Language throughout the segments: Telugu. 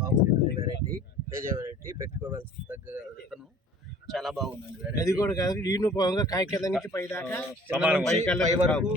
బాగుంది. వెరైటీ తేజ వెరైటీ పెట్టుకోవాల్సి తగ్గ విత్తనం చాలా బాగుందండి అది కూడా కాదు యూనిఫామ్గా కాయ కింద నుంచి పై దాకా పై వరకు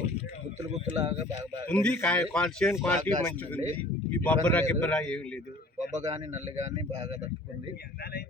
గుత్తులు గుత్తులాగా బాగా బాగా ఉంది కాయ క్వాలిటీ క్వాలిటీ కాసిందండి. ఈ బొబ్బరా గిబ్బరా ఏం లేదు. బొబ్బ కానీ నల్లి కానీ బాగా తట్టుకుంది.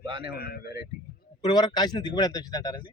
బాగానే ఉంది వెరైటీ ఇప్పుడు వరకు కాసిన దిగుబడి ఎంత వచ్చింది అంటారండి?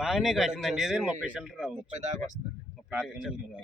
బాగానే కాసిందండి. ఏదైనా ముప్పై సెంటర్ రావు ముప్పై దాకా వస్తుంది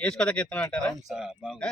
వేసుకోదగ్గ ఇత్తనం అంటారా?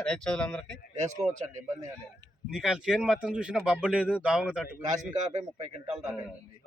రైతు సోదరులందరికీ? వేసుకోవచ్చు అండి ఇబ్బంది ఏం లేదు. నీకు ఆ చేను మొత్తం చూసినా బొబ్బ లేదు దోమగా తట్టుకుంది. కాపే ముప్పై క్వింటాల్ దాకా ఉంది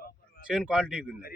చేను క్వాలిటీగా ఉంది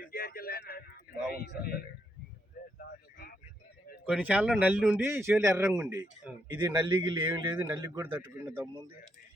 కొన్ని చాలలో నల్లి ఉండి చేలు ఎర్రంగా ఉండి. ఇది నల్లి గిల్లి ఏం లేదు నల్లికి కూడా తట్టుకునే దమ్ము ఉంది.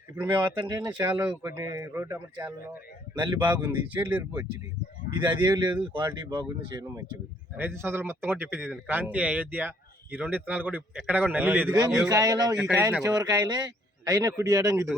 ఇప్పుడు మేము వస్తుంటేనే చాలా కొన్ని రోడ్డు అమ్మటి చాలలో నల్లి బాగుంది చేలు ఎరుపు వచ్చింది ఇది అదేం లేదు క్వాలిటీ బాగుంది చేను మంచిగా ఉంది. రైతు సోదరులు మొత్తం కూడా చెప్పేది. క్రాంతి అయోధ్య ఈ రెండు ఇత్తనాలు కూడా ఎక్కడ కూడా నల్లి లేదు. ఇదిగో ఈ కాయలో ఈ కాయలు చివరి కాయలే అయినా కుడి ఏడం ఇది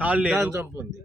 తాళ్ళు లేదు. చంపు ఉంది.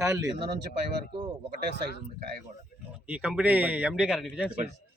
తాళ్ళు లేదు. కింద నుంచి పై వరకు ఒకటే సైజు ఉంది కాయ కూడా. ఈ కంపెనీ ఎండి గారండి విజయ్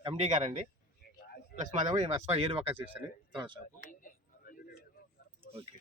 ఎండి గారండి ప్లస్ మాదేమో ఈ మస్వా ఏరు ఒక సీట్స్ అండి షాపు ఓకే